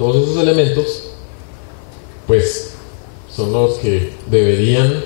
todos esos elementos, pues son los que deberían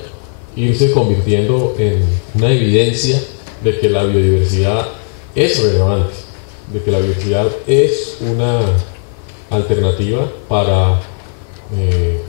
irse convirtiendo en una evidencia de que la biodiversidad es relevante, de que la biodiversidad es una alternativa para eh,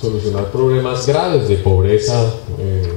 solucionar problemas graves de pobreza eh,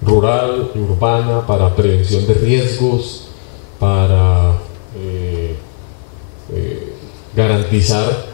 rural y urbana, para prevención de riesgos, para garantizar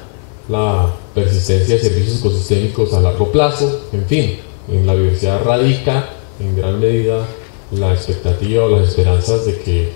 la persistencia de servicios ecosistémicos a largo plazo, en fin, en la biodiversidad radica en gran medida la expectativa o las esperanzas de que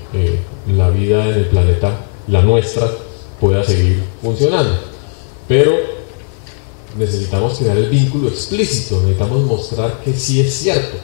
la vida en el planeta, la nuestra, pueda seguir funcionando. Pero necesitamos crear el vínculo explícito, necesitamos mostrar que sí es cierto,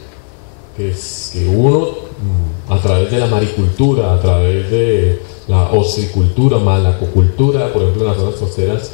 que, es, que uno mm, a través de la maricultura, a través de la ostricultura, malacocultura, por ejemplo en las zonas costeras,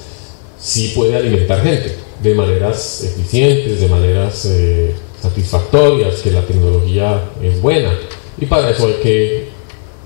sí puede alimentar gente de maneras eficientes, de maneras eh, satisfactorias, que la tecnología es buena. Y para eso hay que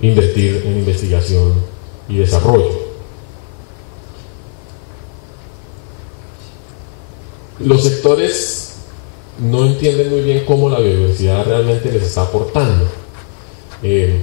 invertir en investigación y desarrollo. los sectores no entienden muy bien cómo la biodiversidad realmente les está aportando. Eh,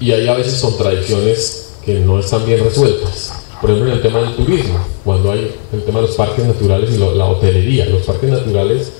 y hay a veces contradicciones que no están bien resueltas. Por ejemplo, en el tema del turismo, cuando hay el tema de los parques naturales y la hotelería. Los parques naturales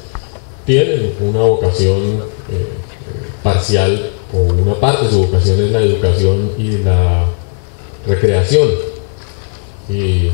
tienen una vocación eh, parcial o una parte de su vocación es la educación y la recreación. Y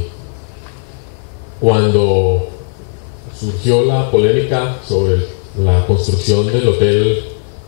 cuando surgió la polémica sobre la construcción del hotel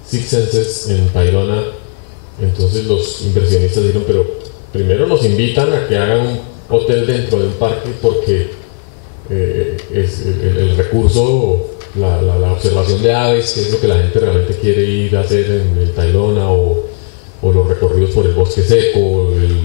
Six Senses en Tayrona. Entonces los inversionistas dijeron, pero primero nos invitan a que hagan un hotel dentro del parque porque eh, es el, recurso, la, observación de aves, que es lo que la gente realmente quiere ir a hacer en el Tayrona o, los recorridos por el bosque seco, el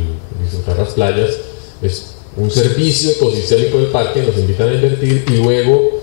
disfrutar las playas, es un servicio ecosistémico del parque, nos invitan a invertir y luego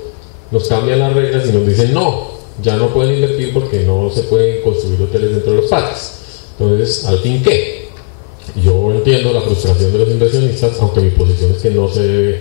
nos cambian las reglas y nos dicen no, ya no pueden invertir porque no se pueden construir hoteles dentro de los parques. Entonces, ¿al fin qué? Yo entiendo la frustración de los inversionistas, aunque mi posición es que no se debe,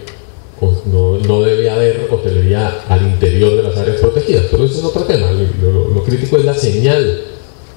no, debe haber hotelería al interior de las áreas protegidas, pero eso es otro tema. Lo, crítico es la señal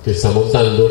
que estamos dando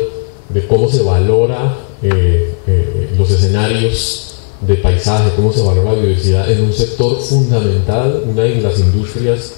de cómo se valora eh, eh, los escenarios de paisaje, cómo se valora la biodiversidad en un sector fundamental, una de las industrias,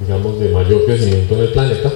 digamos, de mayor crecimiento en el planeta,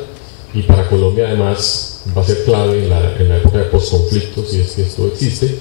y para Colombia además va a ser clave en la, en la época de postconflicto, si es que esto existe,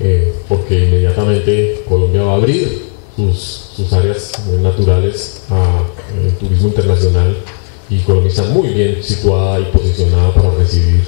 eh, porque inmediatamente Colombia va a abrir sus, sus áreas naturales al eh, turismo internacional y Colombia está muy bien situada y posicionada para recibir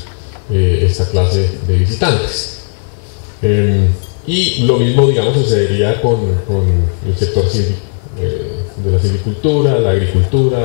eh, esta clase de visitantes. Em, y lo mismo, digamos, sucedería con, el sector eh, de la silvicultura, la agricultura,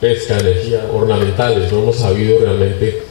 pesca, energía, ornamentales. No hemos sabido realmente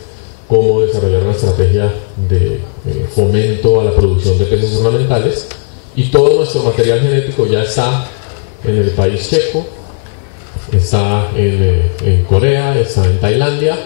desarrollar una estrategia de eh, fomento a la producción de peces ornamentales. Y todo nuestro material genético ya está en el país checo, está en, eh, en Corea, está en Tailandia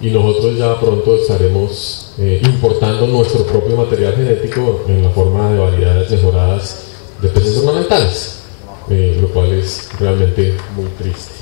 y nosotros ya pronto estaremos eh, importando nuestro propio material genético en la forma de variedades mejoradas de peces ornamentales, eh, lo cual es realmente muy triste.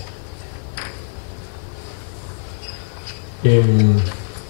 Em,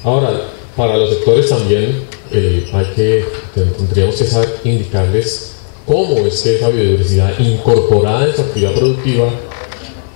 ahora, para los sectores también eh, hay que, tendríamos que saber indicarles cómo es que esa biodiversidad incorporada en su actividad productiva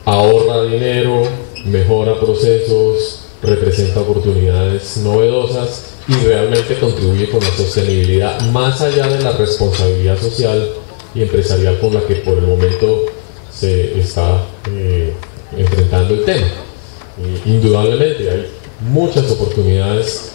ahorra dinero, mejora procesos, representa oportunidades novedosas y realmente contribuye con la sostenibilidad más allá de la responsabilidad social y empresarial con la que por el momento se está eh, enfrentando el tema. Eh, indudablemente hay muchas oportunidades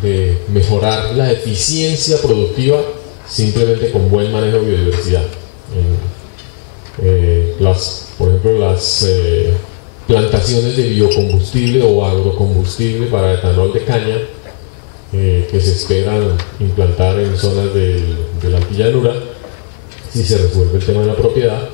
de mejorar la eficiencia productiva simplemente con buen manejo de biodiversidad. Eh, las, por ejemplo, las plantaciones de biocombustible o agrocombustible para etanol de caña eh, que se esperan implantar en zonas de la altillanura, si se resuelve el tema de la propiedad,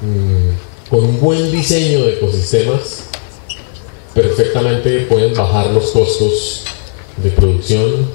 mm, con un buen diseño de ecosistemas, perfectamente pueden bajar los costos de producción,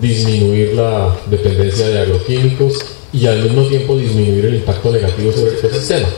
disminuir la dependencia de agroquímicos y al mismo tiempo disminuir el impacto negativo sobre el ecosistema.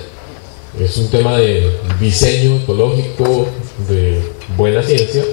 Es un tema de diseño ecológico, de buena ciencia,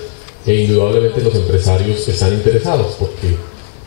e indudablemente los empresarios están interesados porque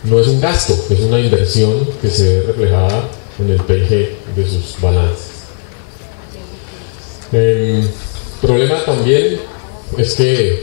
no es un gasto, es una inversión que se ve reflejada en el PIG de sus balances. El em, problema también es que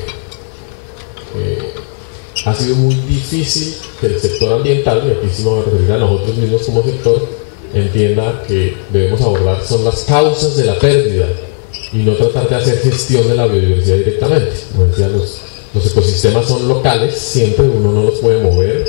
eh, ha sido muy difícil que el sector ambiental, y aquí sí me voy a referir a nosotros mismos como sector, entienda que debemos abordar son las causas de la pérdida y no tratar de hacer gestión de la biodiversidad directamente. Como decía, los, los ecosistemas son locales, siempre uno no los puede mover.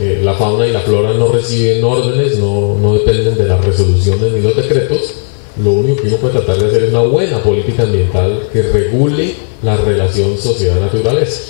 Eh, la fauna y la flora no reciben órdenes, no, no dependen de las resoluciones ni los decretos. Lo único que uno puede tratar de hacer es una buena política ambiental que regule la relación sociedad-naturaleza.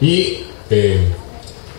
Y eh,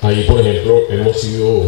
ahí, por ejemplo, hemos sido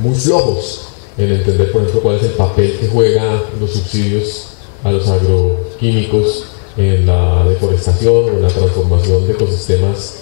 muy flojos en entender, por ejemplo, cuál es el papel que juegan los subsidios a los agroquímicos en la deforestación o en la transformación de ecosistemas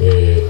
eh,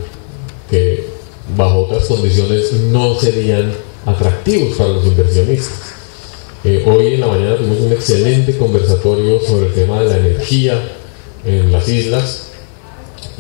que bajo otras condiciones no serían atractivos para los inversionistas. Eh, hoy en la mañana tuvimos un excelente conversatorio sobre el tema de la energía en las islas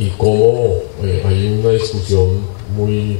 y cómo eh, hay una discusión muy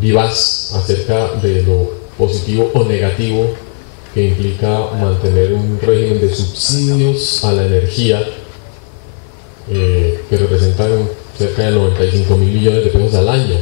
vivaz acerca de lo positivo o negativo que implica mantener un régimen de subsidios a la energía eh, que representan cerca de 95 mil millones de pesos al año,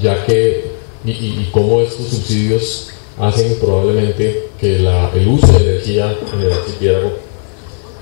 ya que, y, cómo estos subsidios hacen probablemente que el uso de energía en el archipiélago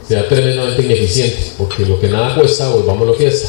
sea tremendamente ineficiente, porque lo que nada cuesta, volvamos a la fiesta.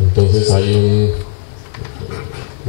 Entonces hay un,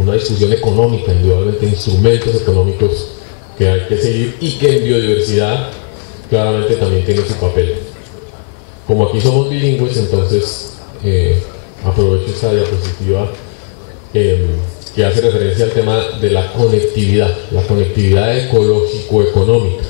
una discusión económica, indudablemente instrumentos económicos que hay que seguir y que en biodiversidad claramente también tiene su papel. Como aquí somos bilingües, entonces eh, aprovecho esta diapositiva em, que hace referencia al tema de la conectividad, la conectividad ecológico-económica.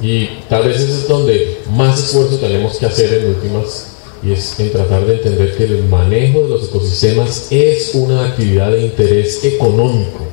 Y tal vez eso es donde más esfuerzo tenemos que hacer en últimas y es en tratar de entender que el manejo de los ecosistemas es una actividad de interés económico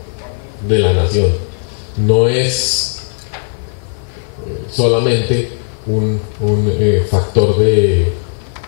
de la nación. No es eh, solamente un, eh, factor de,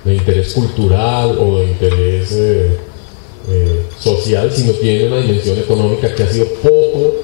interés cultural o de interés eh, social, sino tiene una dimensión económica que ha sido poco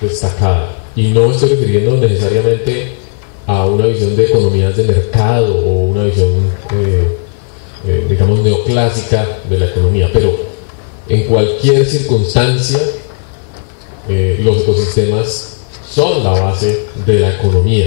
destacada. Y no estoy refiriendo necesariamente a una visión de economías de mercado o una visión eh, digamos, neoclásica de la economía, pero en cualquier circunstancia eh, los ecosistemas son la base de la economía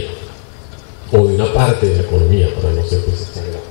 o de una parte de la economía, para no ser pues exagerado.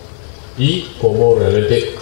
Y como realmente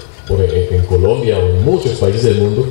en, Colombia o en muchos países del mundo,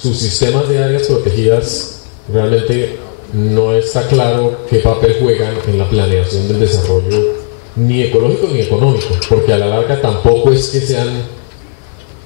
sus sistemas de áreas protegidas realmente no está claro qué papel juegan en la planeación del desarrollo ni ecológico ni económico, porque a la larga tampoco es que sean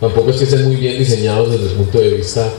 tampoco es que estén muy bien diseñados desde el punto de vista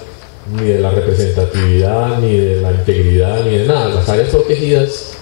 ni de la representatividad, ni de la integridad, ni de nada. Las áreas protegidas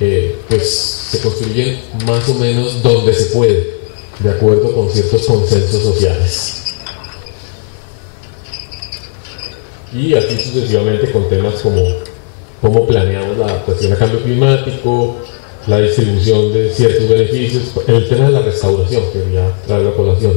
eh, pues se construyen más o menos donde se puede, de acuerdo con ciertos consensos sociales. Y así sucesivamente con temas como cómo planeamos la adaptación al cambio climático, la distribución de ciertos beneficios, en el tema de la restauración, quería traer la colación.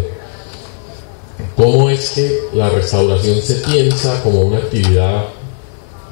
¿Cómo es que la restauración se piensa como una actividad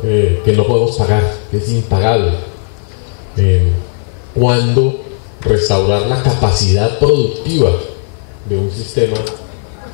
eh, que no podemos pagar, que es impagable? Eh, cuando restaurar la capacidad productiva de un sistema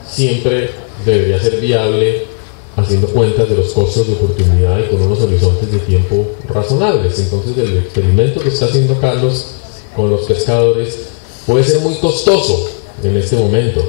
siempre debería ser viable haciendo cuentas de los costos de oportunidad y con unos horizontes de tiempo razonables. Entonces el experimento que está haciendo Carlos con los pescadores puede ser muy costoso en este momento,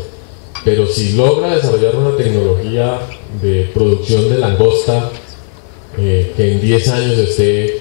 pero si logra desarrollar una tecnología de producción de langosta eh, que en 10 años esté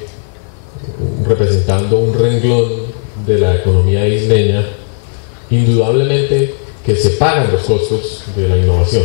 representando un renglón de la economía isleña, indudablemente que se pagan los costos de la innovación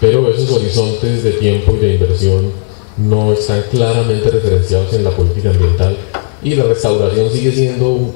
pero esos horizontes de tiempo y de inversión no están claramente referenciados en la política ambiental y la restauración sigue siendo un,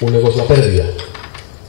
un negocio a pérdida,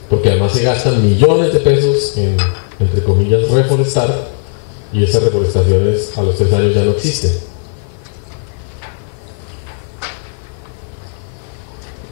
porque además se gastan millones de pesos en, entre comillas, reforestar y esas reforestaciones a los tres años ya no existen.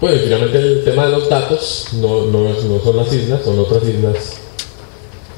Bueno, finalmente el tema de los datos, no, no, no son las islas, son otras islas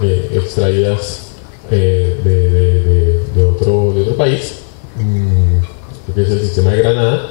eh, extraídas eh, de, de, de, otro, de otro país, mm, que es el sistema de Granada,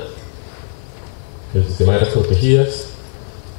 el sistema de áreas protegidas.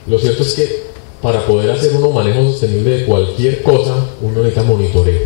Lo cierto es que para poder hacer un manejo sostenible de cualquier cosa, uno necesita monitoreo.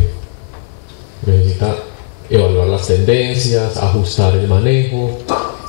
Necesita evaluar las tendencias, ajustar el manejo.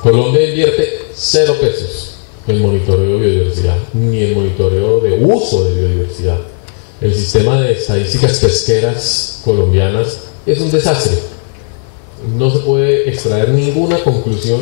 Colombia invierte cero pesos en monitoreo de biodiversidad, ni en monitoreo de uso de biodiversidad. El sistema de estadísticas pesqueras colombianas es un desastre. No se puede extraer ninguna conclusión,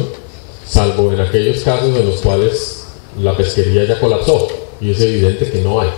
salvo en aquellos casos en los cuales la pesquería ya colapsó y es evidente que no hay.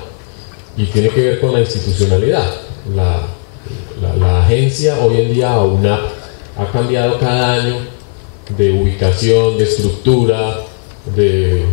Y tiene que ver con la institucionalidad. La, agencia hoy en día, UNAP, ha cambiado cada año de ubicación, de estructura, de,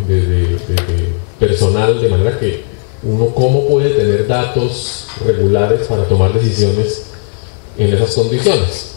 personal, de manera que uno cómo puede tener datos regulares para tomar decisiones en esas condiciones.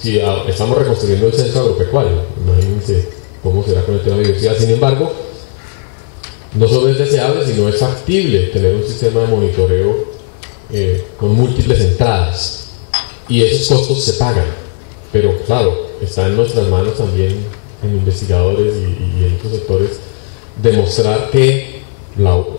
Si estamos reconstruyendo el censo agropecuario, imagínense cómo será con el tema de biodiversidad. Sin embargo, no solo es deseable, sino es factible tener un sistema de monitoreo eh, con múltiples entradas. Y esos costos se pagan. Pero claro, está en nuestras manos también, en investigadores y, en otros sectores, demostrar que,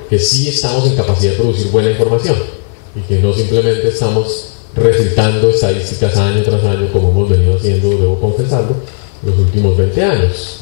que sí estamos en capacidad de producir buena información y que no simplemente estamos recitando estadísticas año tras año como hemos venido haciendo, debo confesarlo, los últimos 20 años.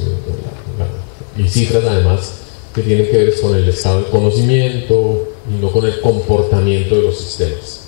Y cifras además que tienen que ver con el estado de conocimiento y no con el comportamiento de los sistemas.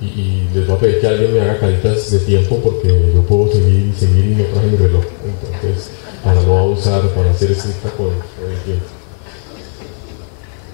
Y, les voy a pedir que alguien me haga caritas de tiempo porque yo puedo seguir y seguir y no traje mi reloj. Entonces, para no abusar, para ser estricta con, el tiempo.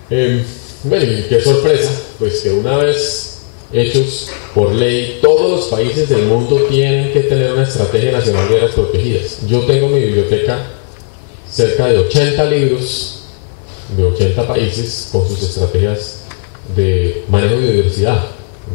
Eh, bueno, qué sorpresa, pues que una vez hechos por ley, todos los países del mundo tienen que tener una estrategia nacional de áreas protegidas. Yo tengo mi biblioteca cerca de 80 libros de 80 países con sus estrategias de manejo de biodiversidad,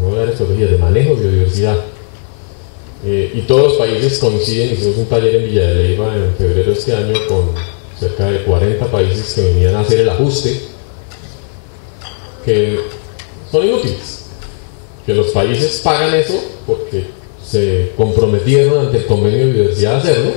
no de estrategias de manejo de biodiversidad. Eh, y todos los países coinciden, hicimos un taller en Villa de Leyva en febrero de este año con cerca de 40 países que venían a hacer el ajuste, que son inútiles, que los países pagan eso porque se comprometieron ante el convenio de biodiversidad a hacerlo,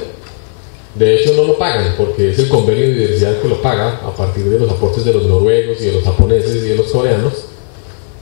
de hecho, no lo pagan porque es el convenio de diversidad que lo paga a partir de los aportes de los noruegos y de los japoneses y de los coreanos,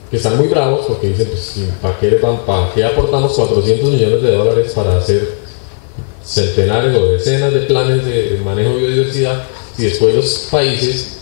que están muy bravos porque dicen, pues, ¿para qué, ¿para qué aportamos 400 millones de dólares para hacer centenares o decenas de planes de manejo de biodiversidad si después los países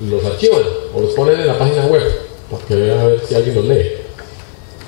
los archivan o los ponen en la página web para que vean a ver si alguien los lee?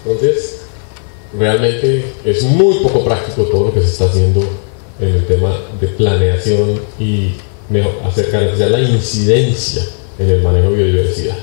Entonces, realmente es muy poco práctico todo lo que se está haciendo en el tema de planeación y mejor, acercar la incidencia en el manejo de biodiversidad.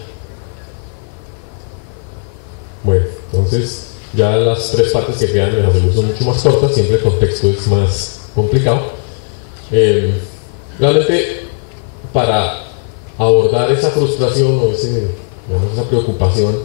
Bueno, entonces ya las tres partes que quedan las uso mucho más cortas, siempre el contexto es más complicado. Eh, realmente para abordar esa frustración o esa preocupación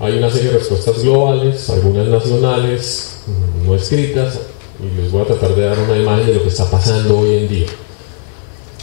hay una serie de respuestas globales, algunas nacionales, no escritas, y les voy a tratar de dar una imagen de lo que está pasando hoy en día.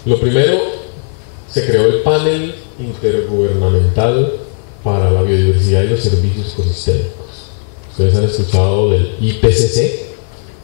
Lo primero, se creó el panel intergubernamental para la biodiversidad y los servicios ecosistémicos. Ustedes han escuchado del IPCC,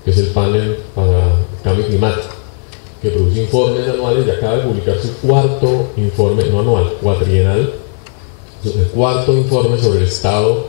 que es el panel para el cambio climático, que produce informes anuales y acaba de publicar su cuarto informe, no anual, cuatrienal, el cuarto informe sobre el estado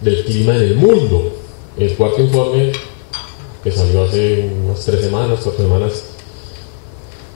del clima en el mundo. El cuarto informe que salió hace unas tres semanas, cuatro semanas,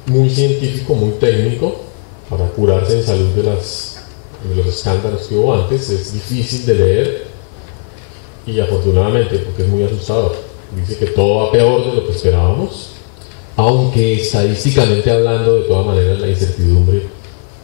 muy científico, muy técnico, para curarse en salud de, las, de los escándalos que hubo antes. Es difícil de leer y afortunadamente, porque es muy asustador, dice que todo va peor de lo que esperábamos, aunque estadísticamente hablando, de todas maneras, la incertidumbre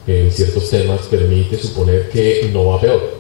en ciertos temas permite suponer que no va peor